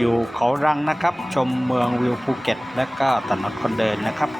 อยู่เขารังนะครับ ชมเมืองวิวภูเก็ต และก็ถนนคนเดินนะครับ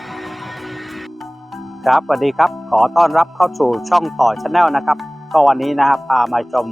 ครับสวัสดีครับขอต้อนรับเข้าสู่ช่องต่อชาแนลนะครับ ก็วันนี้นะครับพามาชม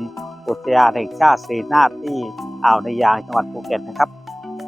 อุทยานแห่งชาติศรีนาฏที่อ่าวนายางจังหวัดภูเก็ตนะครับ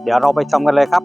เดี๋ยวเราไปชมกันเลยครับ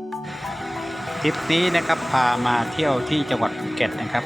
ทริปนี้นะครับพามาเที่ยวที่จังหวัดภูเก็ตนะครับ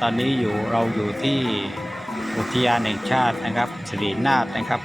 ตอนนี้อยู่เราอยู่ที่อุทยานแห่งชาตินะครับศรีนาฏนะครับ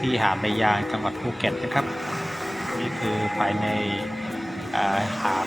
ที่หาดในยางจังหวัดภูเก็ตนะครับ นี่คือภายในาหาด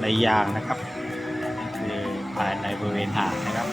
ในยางนะครับนี่คือภายในบริเวณหาดนะครับ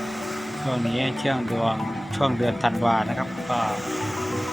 ช่วงนี้ช่วงดวงช่วงเดือนธันวานะครับ ก็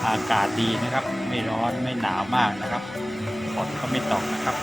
อากาศดีนะครับ ไม่ร้อนไม่หนาวมากนะครับฝนก็ไม่ตกนะครับ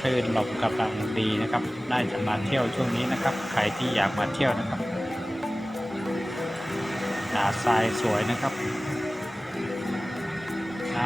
คลื่นลมกำลังดีนะครับ น่าจะมาเที่ยวช่วงนี้นะครับ ใครที่อยากมาเที่ยวนะครับหาดทรายสวยนะครับ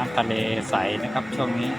น้ำทะเลใสนะครับช่วงนี้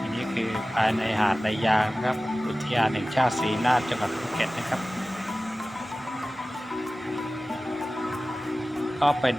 อันนี้คือภายในหาดในยางนะครับ อุทยานแห่งชาติศรีนาจังหวัดภูเก็ตนะครับ ก็เป็น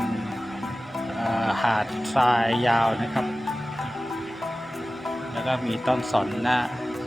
หาดทรายยาวนะครับ แล้วก็มีต้นสนหน้า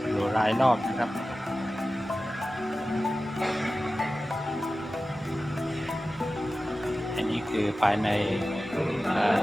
อยู่รายรอบนะครับ ภายใน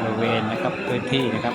บริเวณนะครับพื้นที่นะครับ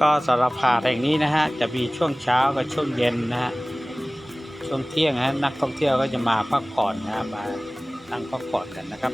ก็สำหรับหาดแห่งนี้นะฮะจะมีช่วงเช้ากับช่วงเย็นนะฮะช่วงเที่ยงฮะนักท่องเที่ยวก็จะมาพักผ่อนนะมานั่งพักผ่อนกันนะครับ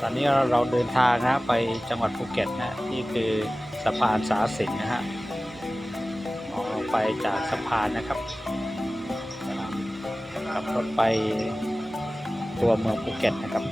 ตอนนี้เราเดินทางนะไปจังหวัดภูเก็ตนะฮะนี่คือสะพานสาสิงนะฮะองลงไปจากสะพานนะครับขับรถไปตัวเมืองภูเก็ตนะครับ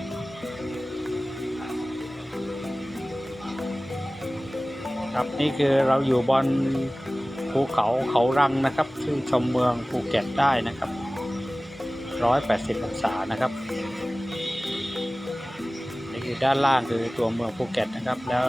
ครับนี่คือเราอยู่บนภูเขาเขารังนะครับ ซึ่งชมเมืองภูเก็ตได้นะครับ180องศานะครับนี่คือด้านล่างคือตัวเมืองภูเก็ตนะครับ แล้ว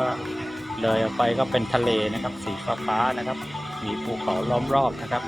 เลยออกไปก็เป็นทะเลนะครับ สีฟ้าฟ้าๆนะครับ มีภูเขาล้อมรอบนะครับ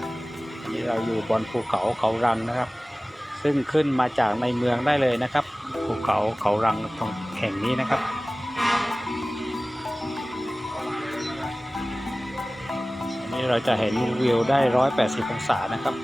นนี้เราอยู่บนภูเขาเขารังนะครับ ซึ่งขึ้นมาจากในเมืองได้เลยนะครับ ภูเขาเขารังตรงแห่งนี้นะครับ นี้เราจะเห็นวิวได้ 180 องศานะครับ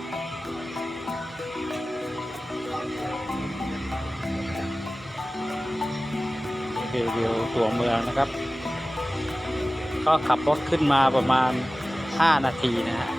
นี่คือวิวตัวเมืองนะครับ ก็ขับรถขึ้นมาประมาณ 5 นาทีนะฮะ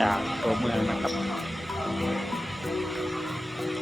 จากตัวเมืองนะครับ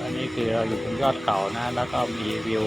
อันนี้คือเราอยู่บนยอดเขานะ แล้วก็มีวิว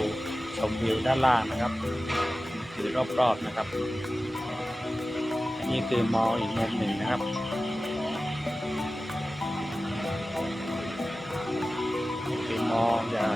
ชมวิวด้านล่างนะครับ คือรอบๆนะครับ นนี้คือมองอีกมุมหนึ่งนะครับ คือมองจาก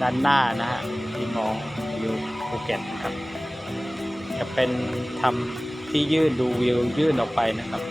ด้านหน้านะฮะที่มองวิวภูเก็ตนะครับ จะเป็นทำที่ยื่นดูวิวยื่นออกไปนะครับ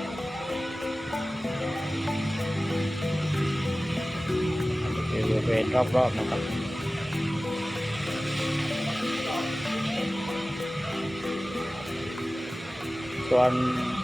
คือบริเวณรอบๆนะครับ ส่วน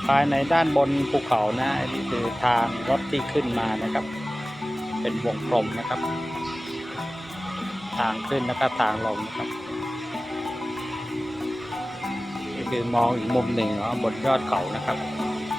ภายในด้านบนภูเขานะนี่คือทางรถที่ขึ้นมานะครับ เป็นวงกลมนะครับ ทางขึ้นแล้วก็ทางลงนะครับนี่คือมองอีกมุมหนึ่งเนาะบนยอดเขานะครับ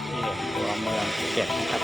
ที่เห็นตัวเมืองภูเก็ตนะครับ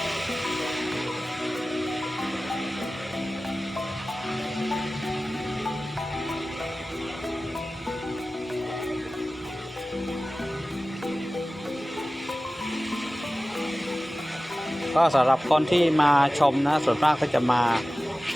ก็สำหรับคนที่มาชมนะส่วนมากก็จะมา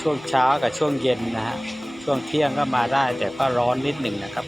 ช่วงเช้ากับช่วงเย็นนะฮะช่วงเที่ยงก็มาได้ แต่ก็ร้อนนิดหนึ่งนะครับ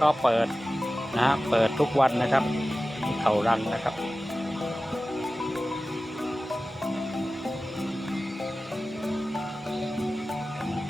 ก็เปิดนะฮะเปิดทุกวันนะครับเขารังนะครับ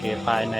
คือภายใน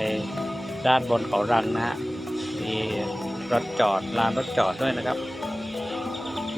ด้านบนเขารังนะฮะมีรถจอดลานรถจอดด้วยนะครับ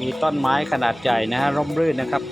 มีต้นไม้ขนาดใหญ่นะฮะร่มรื่นนะครับ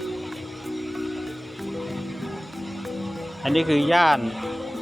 อันนี้คือย่าน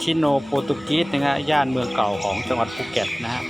ชิโนโปรตุกีสนะฮะย่านเมืองเก่าของจังหวัดภูเก็ตนะฮะ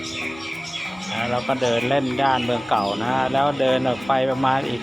เราก็เดินเล่นย่านเมืองเก่านะฮะแล้วเดินออกไปประมาณอีก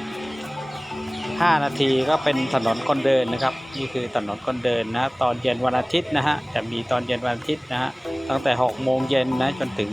5 นาทีก็เป็นถนนคนเดินนะครับ นี่คือถนนคนเดินนะตอนเย็นวันอาทิตย์นะฮะจะมีตอนเย็นวันอาทิตย์นะฮะตั้งแต่6โมงเย็นนะจนถึง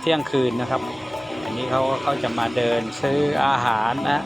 เที่ยงคืนนะครับ นี้เขาเขาจะมาเดินซื้ออาหารนะ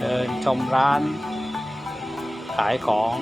เดินชมร้าน ขายของ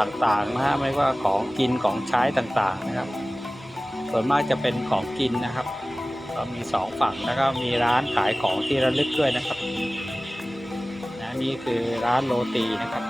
ต่างๆนะฮะไม่ว่าของกินของใช้ต่างๆนะครับ ส่วนมากจะเป็นของกินนะครับ ก็มีสองฝั่งแล้วก็มีร้านขายของที่ระลึกด้วยนะครับนะนี่คือร้านโรตีนะครับ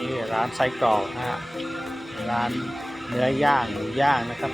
นี่ร้านไส้กรอกนะฮะร้านเนื้อย่างหมูย่างนะครับ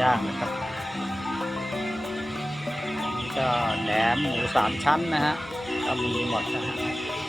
ย่างนะครับนี่ก็แหนมหมูสามชั้นนะฮะก็มีหมดนะฮะ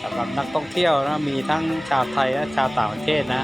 สำหรับนักท่องเที่ยวนะมีทั้งชาวไทยและชาวต่างประเทศนะ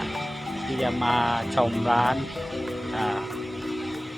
ที่จะมาชมร้าน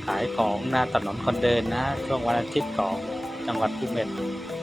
ขายของหน้าถนนคนเดินนะช่วงวันอาทิตย์ของจังหวัดภูเก็ต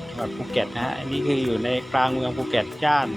จังหวัดภูเก็ตนะฮะอันนี้คืออยู่ในกลางเมืองภูเก็ตย่าน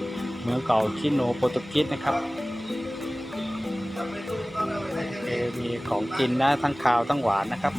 เมืองเก่าชิโนโปรตุเกสนะครับ ของกินนะทั้งคาวทั้งหวานนะครับ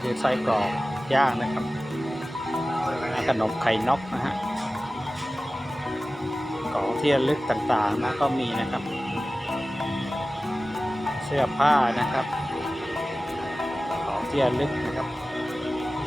คือไส้กรอกย่างนะครับขนมไข่นกนะฮะของที่ระลึกต่างๆนะก็มีนะครับ เสื้อผ้านะครับ ของที่ระลึกนะครับ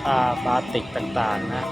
ผ้าบาติกต่างๆนะ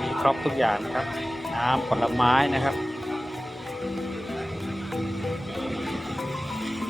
มีครบทุกอย่างนะครับ น้ำผลไม้นะครับ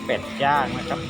เป็ดย่างนะครับ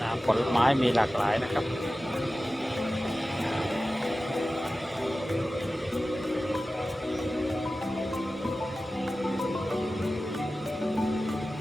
น้ำผลไม้มีหลากหลายนะครับ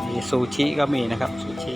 มีซูชิก็มีนะครับซูชิ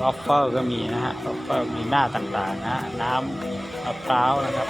วอฟเฟิลก็มีนะฮะวอฟเฟิลมีหน้าต่างๆนะฮะน้ำมะพร้าวนะครับ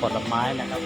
ผลไม้นะครับ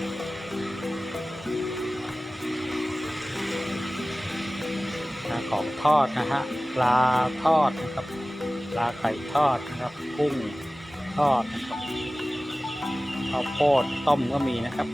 ของทอดนะฮะปลาทอดนะครับปลาไข่ทอดนะครับกุ้งทอดนะครับข้าวโพดต้มก็มีนะครับ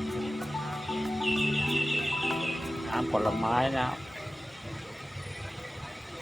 น้ำผลไม้นะ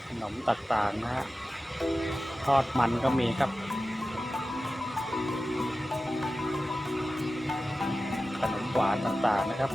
ขนมต่างๆนะฮะทอดมันก็มีครับ ขนมหวานต่างๆนะครับ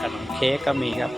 ขนมเค้กก็มีครับ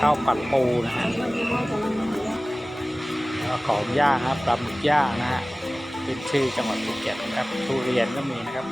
ข้าวผัดปูนะฮะแล้วของย่างครับปลาหมึกย่างนะฮะขึ้นชื่อจังหวัดภูเก็ตนะครับทุเรียนก็มีนะครับ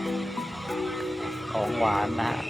ของหวานนะฮะ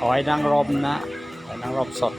หอยนางรมนะหอยนางรมสด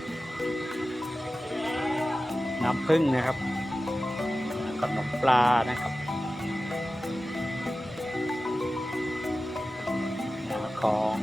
น้ำผึ้งนะครับขนมปลานะครับของ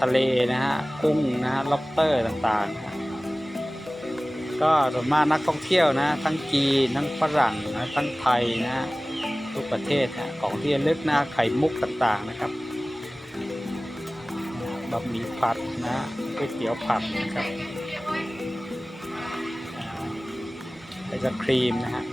ทะเลนะฮะกุ้งนะฮะล็อบสเตอร์ต่างๆ ก็ส่วนมากนักท่องเที่ยวนะ ทั้งจีนทั้งฝรั่งนะทั้งไทยนะทุกประเทศนะของที่ระลึกนะไข่มุกต่างๆนะครับบะหมี่ผัดนะก๋วยเตี๋ยวผัดนะครับ ไอศครีมนะฮะ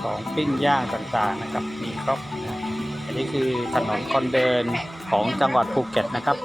ของปิ้งย่างต่างๆนะครับ มีครบนะอันนี้คือถนนคนเดินของจังหวัดภูเก็ตนะครับ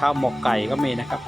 ข้าวหมกไก่ก็มีนะครับ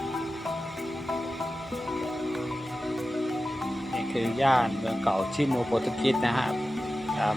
นี่คือย่านเมืองเก่าชิโนโปรตุเกสนะฮะ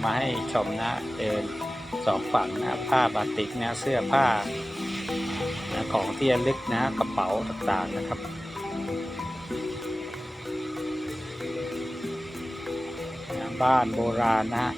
มาให้ชมนะเดินสองฝั่งนะผ้าบาติกนะเสื้อผ้า นะของที่ระลึกนะกระเป๋าต่างๆนะครับนะบ้านโบราณนะฮะ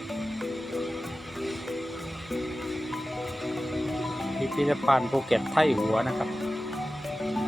พิพิธภัณฑ์ภูเก็ตไทหัวนะครับ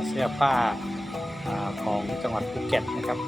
เสื้อผ้าอาของจังหวัดภูเก็ตนะครับ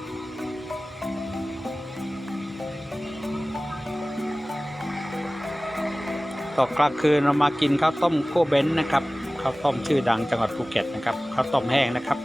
ตกกลางคืนเรามากินข้าวต้มโกเบนนะครับ ข้าวต้มชื่อดังจังหวัดภูเก็ตนะครับข้าวต้มแห้งนะครับ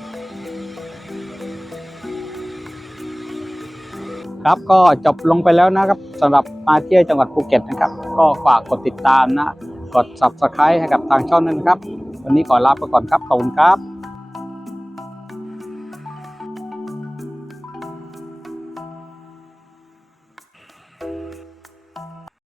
ครับก็จบลงไปแล้วนะครับสำหรับมาเที่ยวจังหวัดภูเก็ตนะครับ ก็ฝากกดติดตามนะ กด subscribe ให้กับทางช่องนั้นนะครับ วันนี้ขอลาไปก่อนครับขอบคุณครับ